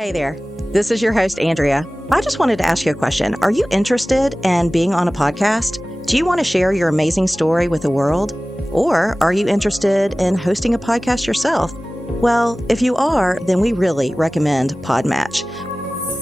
Hey there. This is your host, Andrea. I just wanted to ask you a question. Are you interested in being on a podcast? Do you want to share your amazing story with the world? Or are you interested in hosting a podcast yourself? Well, if you are, then we really recommend Podmatch.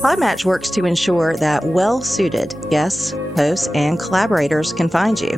Podmatch works to ensure that well suited guests, hosts, and collaborators can find you.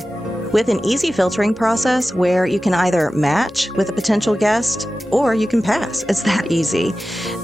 With an easy filtering process where you can either match with a potential guest or you can pass. It's that easy.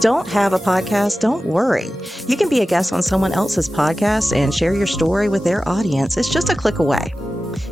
Don't have a podcast? Don't worry. You can be a guest on someone else's podcast and share your story with their audience. It's just a click away.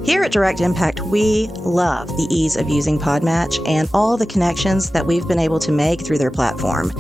Here at Direct Impact, we love the ease of using Podmatch and all the connections that we've been able to make through their platform.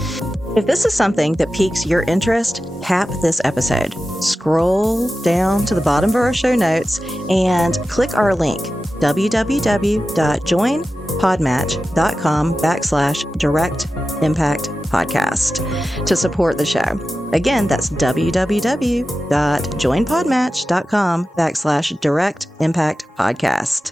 If this is something that piques your interest, tap this episode. Scroll down to the bottom of our show notes and click our link www.joinpodmatch.com backslash direct impact podcast to support the show. Again, that's www.joinpodmatch.com backslash direct impact podcast.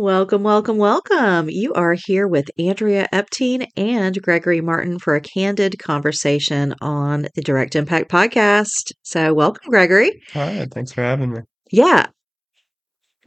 Welcome, welcome, welcome. You are here with Andrea Epting and Gregory Martin for a candid conversation on the Direct Impact podcast. So, welcome, Gregory. Hi, thanks for having me. Yeah,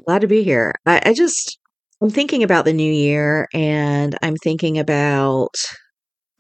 glad to be here. I, I just, I'm thinking about the new year and I'm thinking about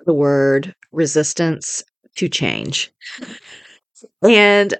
the word resistance to change. And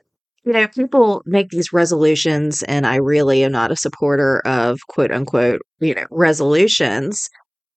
you know, people make these resolutions, and I really am not a supporter of quote unquote, you know, resolutions.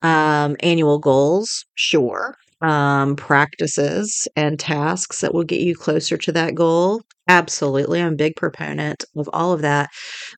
Um, annual goals, sure. Um, practices and tasks that will get you closer to that goal. Absolutely. I'm a big proponent of all of that.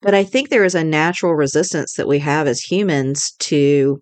But I think there is a natural resistance that we have as humans to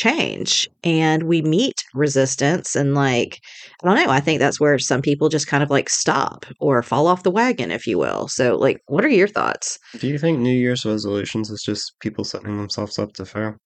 change and we meet resistance and like i don't know i think that's where some people just kind of like stop or fall off the wagon if you will. So like what are your thoughts? Do you think New Year's resolutions is just people setting themselves up to fail?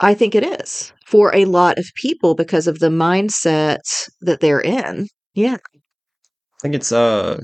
i think it is for a lot of people because of the mindset that they're in. Yeah. I think it's uh,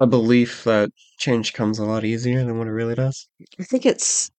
a belief that change comes a lot easier than what it really does. i think it's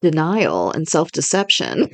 denial and self-deception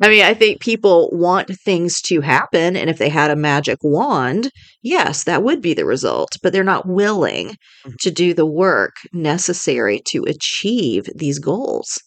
I mean, I think people want things to happen. And if they had a magic wand, yes, that would be the result. But they're not willing Mhm. to do the work necessary to achieve these goals.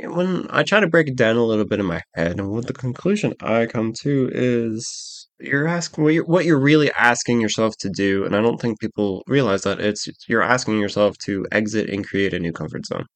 When I try to break it down a little bit in my head, and what the conclusion I come to is you're asking what you're, what you're really asking yourself to do, and I don't think people realize that it's you're asking yourself to exit and create a new comfort zone.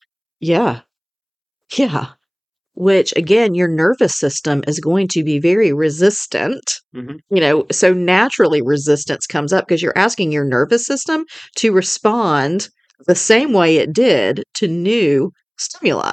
Yeah. Yeah. Which, again, your nervous system is going to be very resistant. Mhm. You know, so naturally resistance comes up because you're asking your nervous system to respond the same way it did to new stimuli.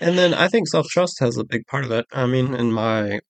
And then I think self trust has a big part of that. I mean, in my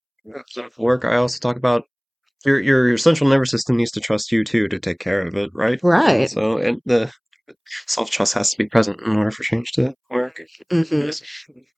work, I also talk about your your your central nervous system needs to trust you too to take care of it, right? Right. so, and the self trust has to be present in order for change to work. hmm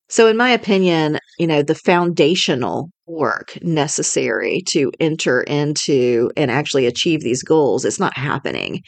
So, in my opinion, you know, the foundational work necessary to enter into and actually achieve these goals is not happening.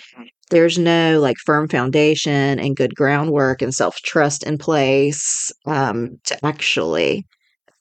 There's no like firm foundation and good groundwork and self trust in place um, to actually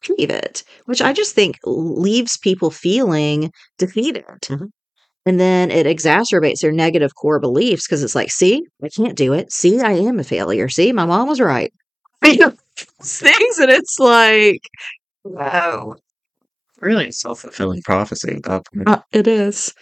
achieve it, which I just think leaves people feeling defeated. Mhm. And then it exacerbates their negative core beliefs because it's like, see, I can't do it. See, I am a failure. See, my mom was right. You know, things, and it's like, wow, Really, self fulfilling prophecy at that point. uh, it is.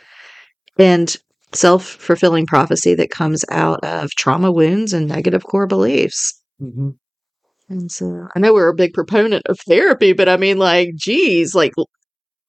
And self fulfilling prophecy that comes out of trauma wounds and negative core beliefs. Mhm. And so I know we're a big proponent of therapy, but I mean, like, geez, like,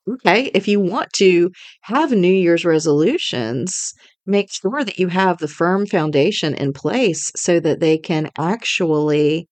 okay, if you want to have New Year's resolutions, make sure that you have the firm foundation in place so that they can actually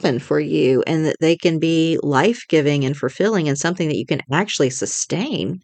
happen for you and that they can be life giving and fulfilling and something that you can actually sustain.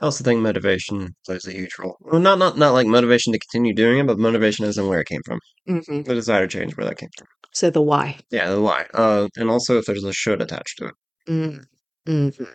I also think motivation plays a huge role. Well, not not not like motivation to continue doing it, but motivation as in where it came from. hmm The desire to change where that came from. So the why. Yeah, the why. Uh, and also if there's a should attached to it. Mm. Mhm.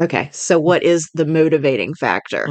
Okay, so what is the motivating factor?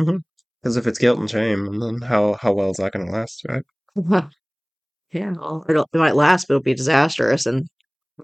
Because if it's guilt and shame, and then how how well is that going to last, right? Well, yeah, well, it might last, but it'll be disastrous and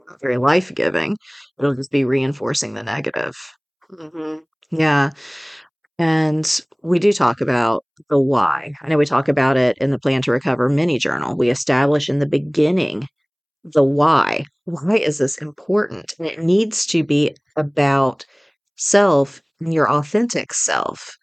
not very life giving. It'll just be reinforcing the negative. hmm Yeah. And we do talk about the why. I know we talk about it in the Plan to Recover mini journal. We establish in the beginning the why. Why is this important? And it needs to be about self and your authentic self.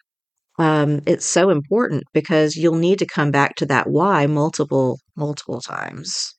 Um, it's so important because you'll need to come back to that why multiple, multiple times.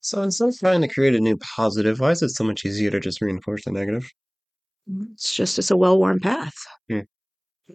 So instead of trying to create a new positive, why is it so much easier to just reinforce the negative? It's just it's a well-worn path. Hmm.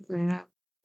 Yeah.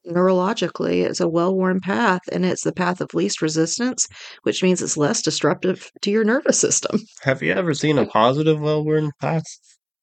Neurologically, it's a well-worn path, and it's the path of least resistance, which means it's less disruptive to your nervous system. Have you ever seen a positive well-worn path?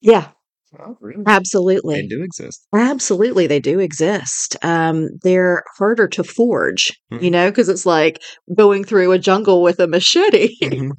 Yeah, Oh, really? absolutely. They do exist. Absolutely, they do exist. Um, they're harder to forge, you Mhm. know, because it's like going through a jungle with a machete, Mhm.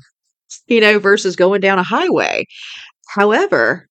you know, versus going down a highway. However,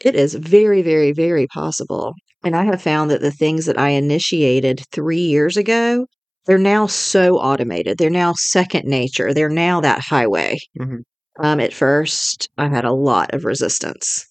it is very, very, very possible. And I have found that the things that I initiated three years ago, they're now so automated. They're now second nature. They're now that highway. Mhm. Um, at first, I had a lot of resistance.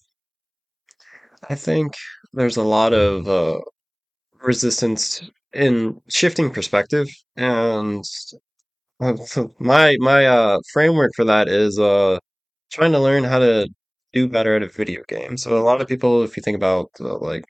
I think there's a lot of uh, resistance in shifting perspective, and uh, my my uh, framework for that is uh, trying to learn how to do better at a video game. So a lot of people, if you think about uh, like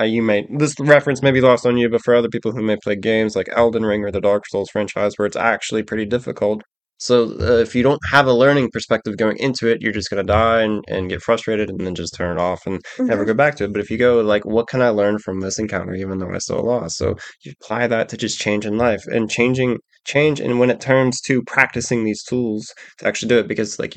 uh, you may this reference may be lost on you, but for other people who may play games like Elden Ring or the Dark Souls franchise, where it's actually pretty difficult. So uh, if you don't have a learning perspective going into it, you're just gonna die and, and get frustrated and then just turn it off and never go back to it. But if you go like, what can I learn from this encounter, even though I still lost? So you apply that to just change in life and changing change. And when it turns to practicing these tools to actually do it, because like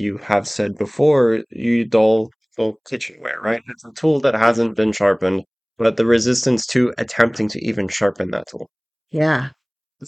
you have said before, you dull dull kitchenware, right? It's a tool that hasn't been sharpened, but the resistance to attempting to even sharpen that tool. Yeah.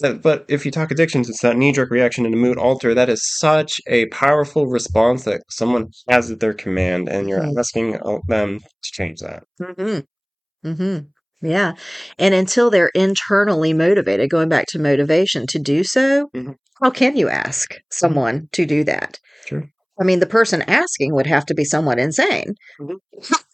That- But if you talk addictions, it's that knee jerk reaction and a mood alter. That is such a powerful response that someone has at their command, and you're Mhm. asking uh, them to change that. Mm-hmm. Mm-hmm. Yeah. And until they're internally motivated, going back to motivation to do so, Mhm. how can you ask someone to do that? Sure. I mean, the person asking would have to be somewhat insane. Mhm.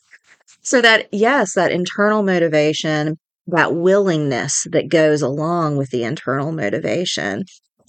So that, yes, that internal motivation, that willingness that goes along with the internal motivation,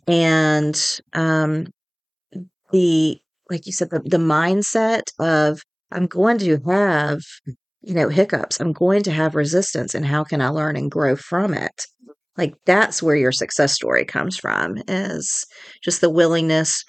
and um, the, like you said, the, the mindset of, I'm going to have, you know, hiccups. I'm going to have resistance, and how can I learn and grow from it? Like that's where your success story comes from, is just the willingness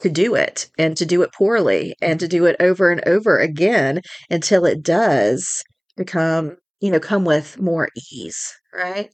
to do it and to do it poorly and to do it over and over again until it does become, you know, come with more ease, right?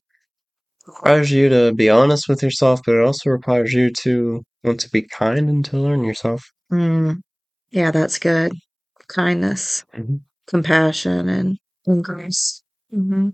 requires you to be honest with yourself, but it also requires you to want to be kind and to learn yourself. Mm, yeah, that's good. Kindness, Mhm. compassion, and, and grace, hmm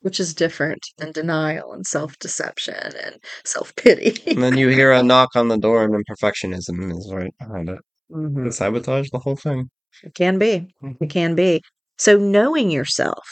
which is different than denial and self deception and self pity. And then you hear a knock on the door, and then perfectionism is right behind it. Mhm. To sabotage the whole thing. It can be. It can be. So, knowing yourself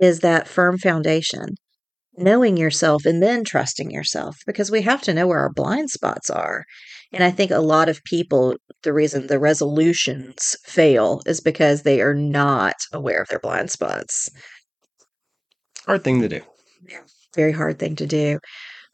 is that firm foundation. Knowing yourself and then trusting yourself because we have to know where our blind spots are. And I think a lot of people, the reason the resolutions fail is because they are not aware of their blind spots. Hard thing to do. Yeah, Very hard thing to do.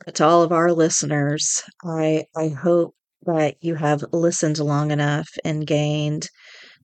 But to all of our listeners, I I hope that you have listened long enough and gained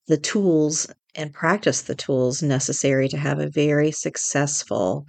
the tools and practice the tools necessary to have a very successful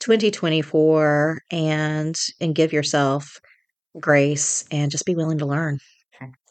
2024 and and give yourself grace and just be willing to learn.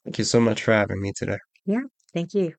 Thank you so much for having me today. Yeah, thank you.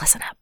Listen up.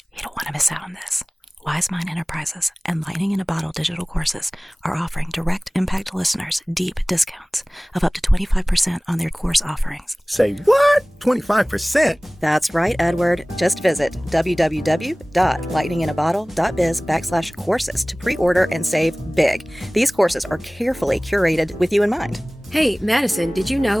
You don't want to miss out on this. Wise Mind Enterprises and Lightning in a Bottle digital courses are offering direct impact listeners deep discounts of up to 25% on their course offerings. Say what? 25%? That's right, Edward. Just visit www.lightninginabottle.biz backslash courses to pre-order and save big. These courses are carefully curated with you in mind. Hey, Madison, did you know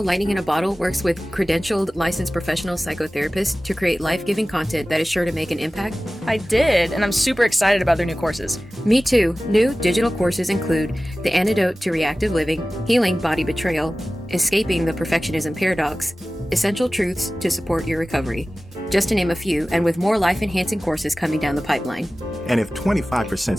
Lightning in a Bottle works with credentialed licensed professional psychotherapists to create life giving content that is sure to make an impact? I did, and I'm super excited about their new courses. Me too. New digital courses include The Antidote to Reactive Living, Healing Body Betrayal, Escaping the Perfectionism Paradox, Essential Truths to Support Your Recovery. Just to name a few, and with more life enhancing courses coming down the pipeline. And if 25%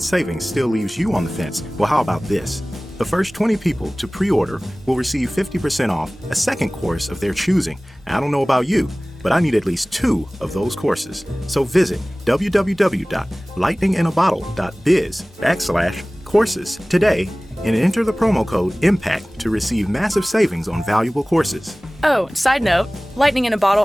savings still leaves you on the fence, well, how about this? The first 20 people to pre order will receive 50% off a second course of their choosing. I don't know about you, but I need at least two of those courses. So visit www.lightninginabottle.biz backslash courses today and enter the promo code IMPACT to receive massive savings on valuable courses. Oh, side note Lightning in a Bottle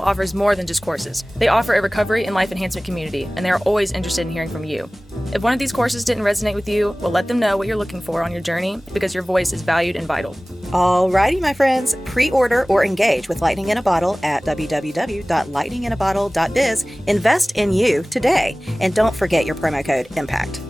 offers more than just courses. They offer a recovery and life enhancement community, and they are always interested in hearing from you. If one of these courses didn't resonate with you, well, let them know what you're looking for on your journey because your voice is valued and vital. Alrighty, my friends, pre order or engage with Lightning in a Bottle at www.lightninginabottle.biz. Invest in you today, and don't forget your promo code IMPACT.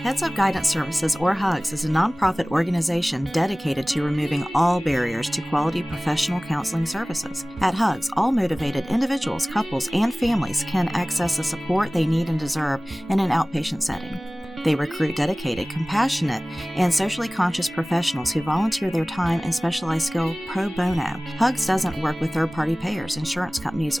Heads Up Guidance Services, or HUGS, is a nonprofit organization dedicated to removing all barriers to quality professional counseling services. At HUGS, all motivated individuals, couples, and families can access the support they need and deserve in an outpatient setting. They recruit dedicated, compassionate, and socially conscious professionals who volunteer their time and specialized skill pro bono. HUGS doesn't work with third party payers, insurance companies,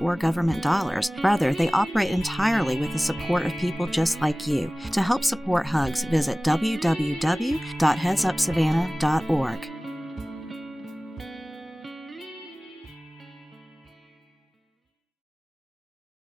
or government dollars. Rather, they operate entirely with the support of people just like you. To help support HUGS, visit www.headsupsavannah.org.